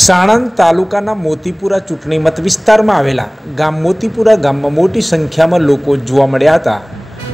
સાણંદ તાલુકાના મોતીપુરા ચૂંટણી મત વિસ્તારમાં આવેલા ગામ મોતીપુરા ગામમાં મોટી સંખ્યામાં લોકો જોવા મળ્યા હતા.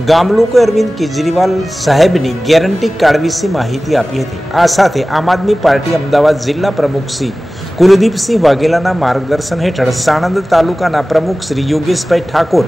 ગામ લોકોએ અરવિંદ કેજરીવાલ સાહેબની ગેરંટી કાર્ડ વિશે માહિતી આપી હતી. આ સાથે આમ આદમી પાર્ટી અમદાવાદ જિલ્લા પ્રમુખ શ્રી કુલદીપસિંહ વાઘેલાના માર્ગદર્શન હેઠળ સાણંદ તાલુકાના પ્રમુખ શ્રી યોગેશભાઈ ઠાકોર,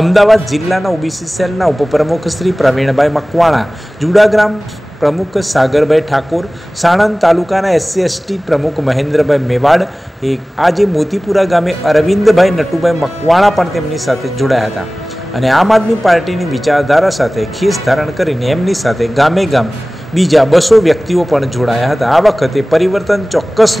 અમદાવાદ જિલ્લાના ઓબીસી સેલના ઉપપ્રમુખ શ્રી પ્રવીણભાઈ મકવાણા, જુડાગ્રામ પ્રમુખ સાગરભાઈ ઠાકોર, સાણંદ તાલુકાના એસસી એસટી પ્રમુખ મહેન્દ્રભાઈ મેવાડ, એ આજે મોતીપુરા ગામે અરવિંદભાઈ નટુભાઈ મકવાણા પણ તેમની સાથે જોડાયા હતા. અને આમ આદમી પાર્ટીની વિચારધારા સાથે ખીસ ધારણ કરીને એમની સાથે ગામે ગામ બીજા બસો વ્યક્તિઓ પણ જોડાયા હતા. આ વખતે પરિવર્તન ચોક્કસ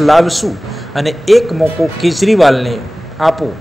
લાવશું અને એક મોકો કેજરીવાલને આપો.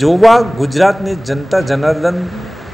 જોવા ગુજરાતને જનતા જનાર્દન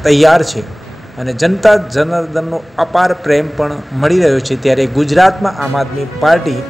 તૈયાર છે. અને જનતા જનાર્દનનો અપાર પ્રેમ પણ મળી રહ્યો છે ત્યારે ગુજરાતમાં આમ આદમી પાર્ટી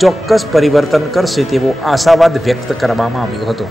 ચોક્કસ પરિવર્તન કરશે તેવો આશાવાદ વ્યક્ત કરવામાં આવ્યો હતો.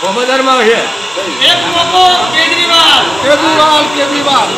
સમાચારમાં છે એક મોકો કેજરીવાલ. કેજરીવાલ કેજરીવાલ.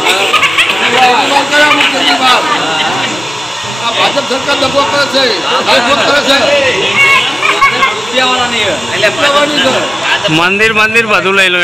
કેજરીવાલ કયા મુખ કેજરીવાલ? આ ભાજપ સરકાર દગો કરે છે. દગો કરે છે. મંદિર મંદિર બધું લઈ લો.